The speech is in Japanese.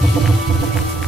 ハハハハ。